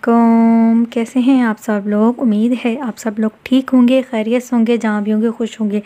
Assalamualaikum. कैसे हैं आप सब लोग? उम्मीद है आप सब लोग ठीक होंगे, खैरियत होंगे, जहाँ भी होंगे, खुश होंगे।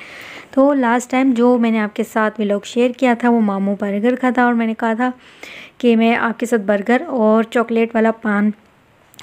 तो लास्ट टाइम जो मैंने आपके साथ व्लॉग शेयर किया था वो मामू बर्गर का था और मैंने कहा था कि मैं आपके साथ बर्गर और चॉकलेट वाला पान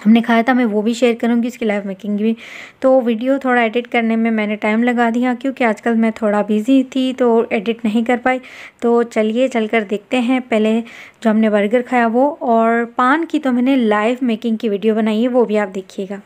हमने खाया था मैं वो भी शेयर करूँगी उसकी लाइव मेकिंग भी। तो वीडियो थोड़ा एडिट करने में मैंने टाइम लगा दिया क्योंकि आजकल मैं थोड़ा बिज़ी थी तो एडिट नहीं कर पाई। तो चलिए चलकर देखते हैं पहले जो हमने बर्गर खाया वो और पान की तो मैंने लाइव मेकिंग की वीडियो बनाई है वो भी आप देखिएगा।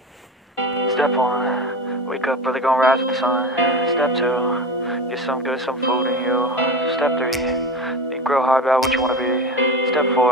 Hard about what you wanna be. Step four,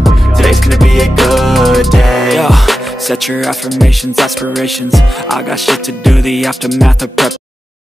Set your affirmations, aspirations. I got shit to do, the aftermath of prep.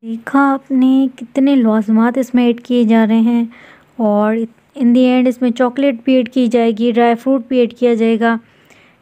देखा आपने कितने लाजमात इसमें ऐड किए जा रहे हैं और इन दी एंड इसमें चॉकलेट भी ऐड की जाएगी ड्राई फ्रूट भी ऐड किया जाएगा।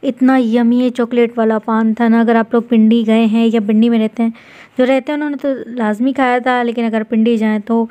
इतना यमी है चॉकलेट वाला पान था ना अगर आप लोग पिंडी गए हैं या पिंडी में रहते हैं जो रहते हैं उन्होंने तो लाजमी खाया था लेकिन अगर पिंडी जाएँ तो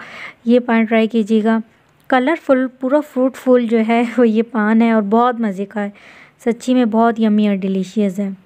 ये पान ट्राई कीजिएगा। कलरफुल पूरा फ्रूटफुल जो है वो ये पान है और बहुत मज़े का है। सच्ची में बहुत यमी और डिलीशियस है।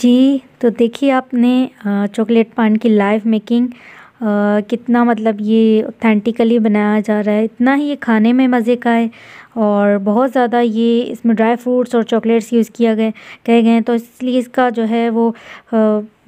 जी तो देखिए आपने चॉकलेट पान की लाइव मेकिंग कितना मतलब ये ऑथेंटिकली बनाया जा रहा है। इतना ही ये खाने में मज़े का है और बहुत ज़्यादा ये इसमें ड्राई फ्रूट्स और चॉकलेट्स यूज़ किया गए, कहे गए हैं। तो इसलिए इसका जो है वो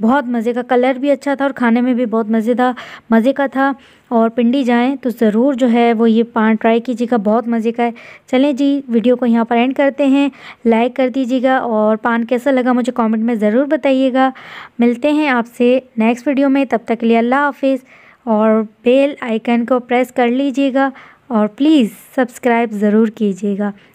बहुत मज़े का कलर भी अच्छा था और खाने में भी बहुत मज़ेदार मज़े का था। और पिंडी जाएँ तो ज़रूर जो है वो ये पान ट्राई कीजिएगा, बहुत मज़े का है। चलें जी, वीडियो को यहाँ पर एंड करते हैं। लाइक कर दीजिएगा और पान कैसा लगा मुझे कमेंट में ज़रूर बताइएगा। मिलते हैं आपसे नेक्स्ट वीडियो में, तब तक के लिए अल्लाह हाफिज़। और बेल आइकन को प्रेस कर लीजिएगा और प्लीज़ सब्सक्राइब ज़रूर कीजिएगा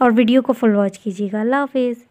और वीडियो को फुल वॉच कीजिएगा। अल्लाह हाफिज़।